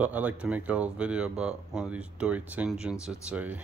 So I like to make a little video about one of these Deutz engines. It's a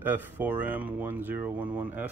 F4M1011F.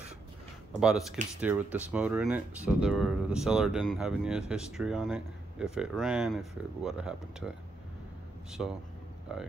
I bought a skid steer with this motor in it, so there were, the seller didn't have any history on it, if it ran, if it, what happened to it. So I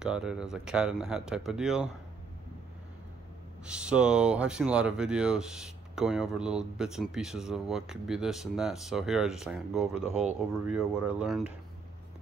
got it as a cat in the hat type of deal. So I've seen a lot of videos going over little bits and pieces of what could be this and that. So here I just like go over the whole overview of what I learned.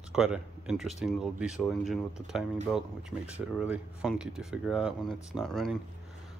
It's quite an interesting little diesel engine with the timing belt, which makes it really funky to figure out when it's not running.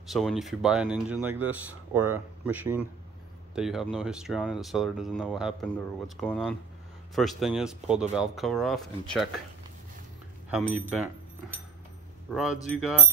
So when if you buy an engine like this or a machine that you have no history on it, the seller doesn't know what happened or what's going on. First thing is pull the valve cover off and check how many bent rods you got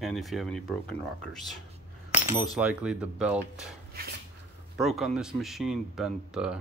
and if you have any broken rockers most likely the belt broke on this machine, bent the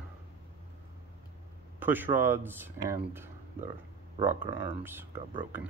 push rods and the rocker arms got broken.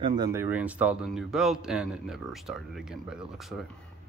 And then they reinstalled a new belt and it never started again by the looks of it.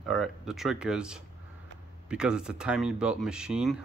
All right, the trick is because it's a timing belt machine,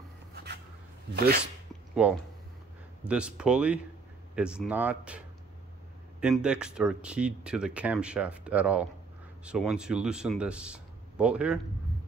this, well, this pulley is not indexed or keyed to the camshaft at all. So once you loosen this bolt here,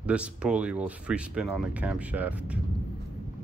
this pulley will free spin on the camshaft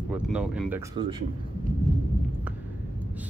with no index position.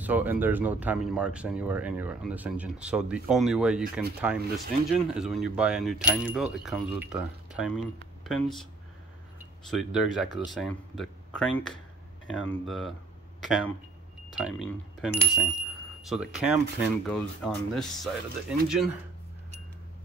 So, and there's no timing marks anywhere, anywhere on this engine. So the only way you can time this engine is when you buy a new timing belt. It comes with the timing pins. So they're exactly the same. The crank and the cam timing pin is the same. So the cam pin goes on this side of the engine,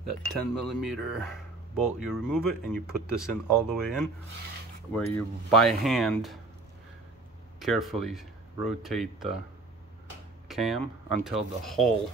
that 10 millimeter bolt you remove it and you put this in all the way in where you by hand carefully rotate the cam until the hole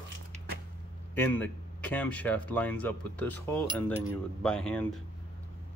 in the camshaft lines up with this hole and then you would by hand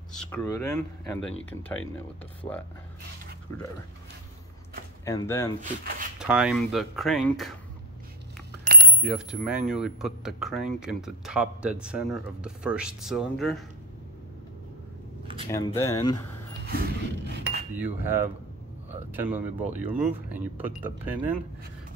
screw it in and then you can tighten it with the flat screwdriver. And then to time the crank you have to manually put the crank in the top dead center of the first cylinder and then you have a 10 millimeter bolt you remove and you put the pin in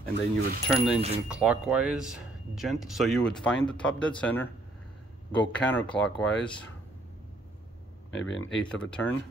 and then you would turn the engine clockwise gentle so you would find the top dead center go counterclockwise maybe an eighth of a turn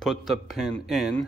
put the pin in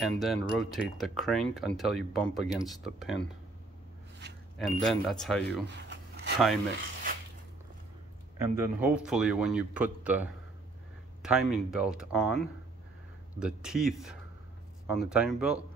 and then rotate the crank until you bump against the pin. And then that's how you time it and then hopefully when you put the timing belt on the teeth on the timing belt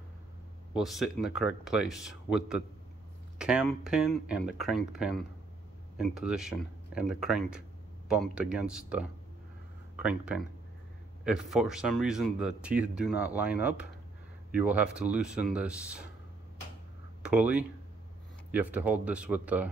will sit in the correct place with the cam pin and the crank pin in position and the crank bumped against the crank pin. If for some reason the teeth do not line up you will have to loosen this pulley. You have to hold this with the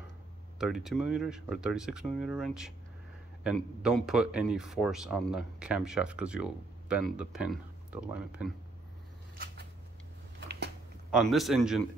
32 millimeters or 36 millimeter wrench and don't put any force on the camshaft because you'll bend the pin the alignment pin on this engine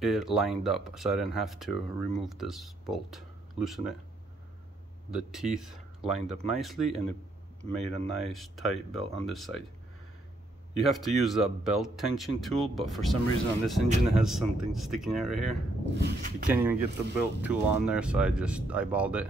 it lined up so I didn't have to remove this bolt loosen it the teeth lined up nicely and it made a nice tight belt on this side you have to use a belt tension tool, but for some reason on this engine it has something sticking out right here. You can't even get the belt tool on there, so I just eyeballed it.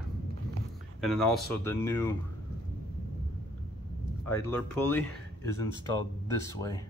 And then also the new idler pulley is installed this way.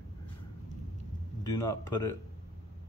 Do not put it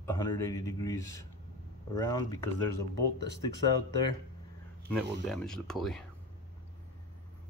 180 degrees around because there's a bolt that sticks out there and it will damage the pulley.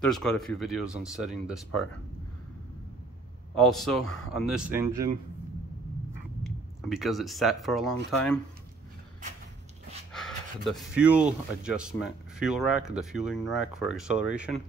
There's quite a few videos on setting this part. Also on this engine, because it sat for a long time, the fuel adjustment, fuel rack, the fueling rack for acceleration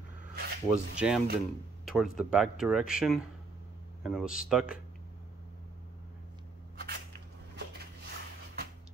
was jammed in towards the back direction and it was stuck.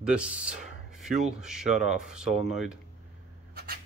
This fuel shut off solenoid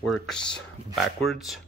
works backwards.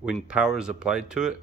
When power is applied to it,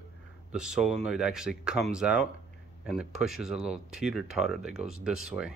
the solenoid actually comes out and it pushes a little teeter totter that goes this way.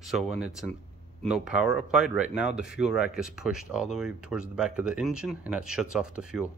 So when it's in no power applied, right now the fuel rack is pushed all the way towards the back of the engine and that shuts off the fuel.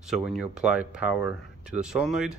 So when you apply power to the solenoid,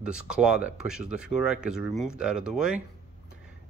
this claw that pushes the fuel rack is removed out of the way.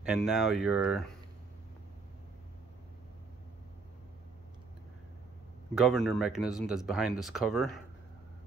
And now your governor mechanism that's behind this cover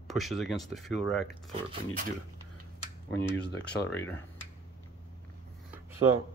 pushes against the fuel rack for when you do when you use the accelerator. So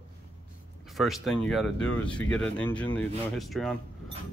first thing you got to do is if you get an engine have no history on,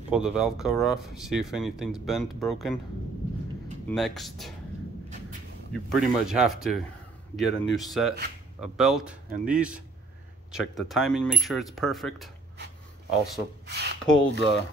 pull the valve cover off, see if anything's bent, broken. Next, you pretty much have to get a new set of belt and these. Check the timing, make sure it's perfect. Also pull the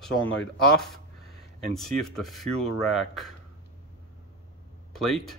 solenoid off and see if the fuel rack plate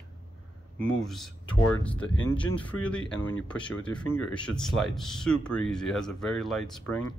moves towards the engine freely and when you push it with your finger it should slide super easy. It has a very light spring.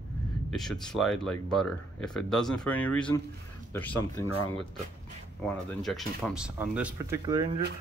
It should slide like butter. If it doesn't for any reason there's something wrong with the one of the injection pumps on this particular engine.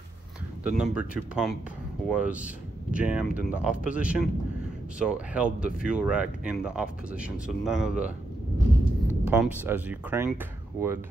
The number two pump was jammed in the off position so it held the fuel rack in the off position. So none of the pumps as you crank would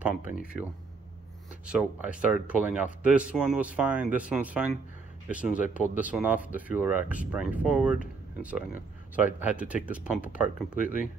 pump any fuel so I started pulling off. This one was fine, this one's fine. As soon as I pulled this one off, the fuel rack sprang forward. And so I knew. So I had to take this pump apart completely.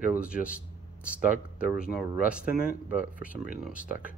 It was just stuck. There was no rust in it, but for some reason it was stuck.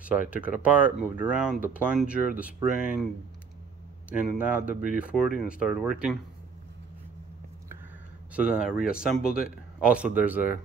So I took it apart, moved around, the plunger, the spring, in and out, WD-40, and started working. So then I reassembled it. Also, there's a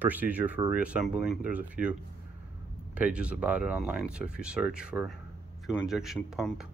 procedure for reassembling. There's a few pages about it online. So if you search for fuel injection pump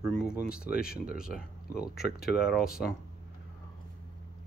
removal installation, there's a little trick to that also.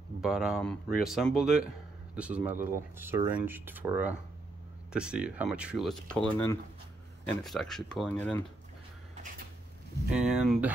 But um, reassembled it. This is my little syringe for uh, to see how much fuel it's pulling in and if it's actually pulling it in. And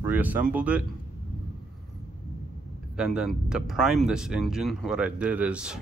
reassembled it. And then to prime this engine, what I did is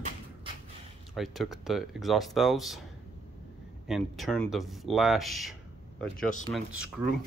I took the exhaust valves and turn the lash adjustment screw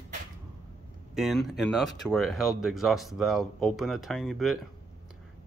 in enough to where it held the exhaust valve open a tiny bit.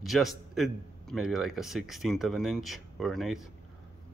Just it maybe like a 16th of an inch or an eighth.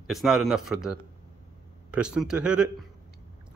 It's not enough for the piston to hit it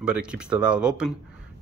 but it keeps the valve open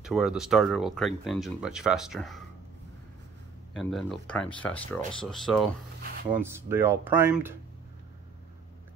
to where the starter will crank the engine much faster. And then it primes faster also. So once they all primed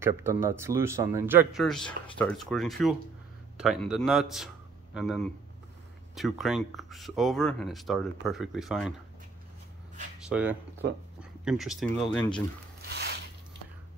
kept the nuts loose on the injectors, started squirting fuel, tightened the nuts, and then two cranks over and it started perfectly fine. So yeah, interesting little engine.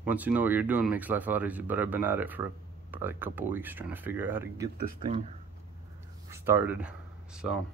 Once you know what you're doing, makes life a lot easier, but I've been at it for probably a couple weeks trying to figure out how to get this thing started. So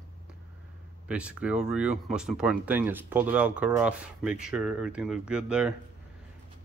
basically overview, most important thing is pull the valve cover off, make sure everything looks good there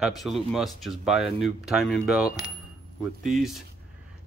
absolute must. Just buy a new timing belt with these.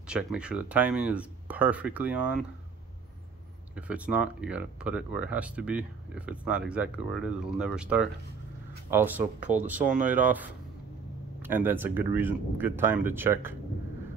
Check make sure the timing is perfectly on. If it's not you got to put it where it has to be. If it's not exactly where it is it'll never start. Also pull the solenoid off and that's a good reason good time to check.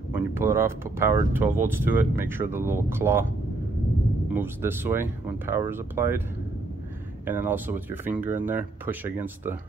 When you pull it off put power 12 volts to it. Make sure the little claw moves this way when power is applied. And then also with your finger in there push against the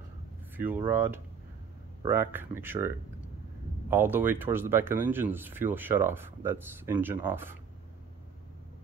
fuel rod rack, make sure all the way towards the back of the engine is fuel shut off. That's engine off.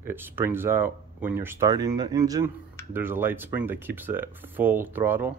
It springs out when you're starting the engine. There's a light spring that keeps it full throttle.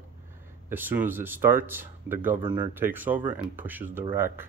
As soon as it starts, the governor takes over and pushes the rack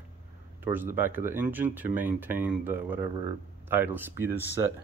towards the back of the engine to maintain the whatever idle speed is set,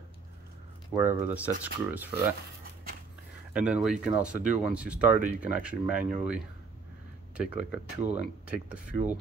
wherever the set screw is for that. And then what you can also do once you start it, you can actually manually take like a tool and take the fuel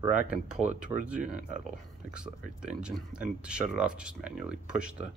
rack and pull it towards you and that'll accelerate the engine. And to shut it off just manually push the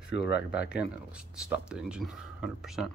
fuel rack back in and it'll stop the engine 100%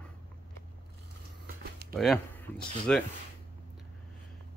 but yeah this is it.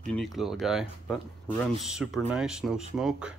Unique little guy but runs super nice no smoke.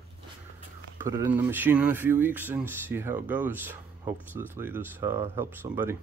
Put it in the machine in a few weeks and see how it goes. Hopefully this uh, helps somebody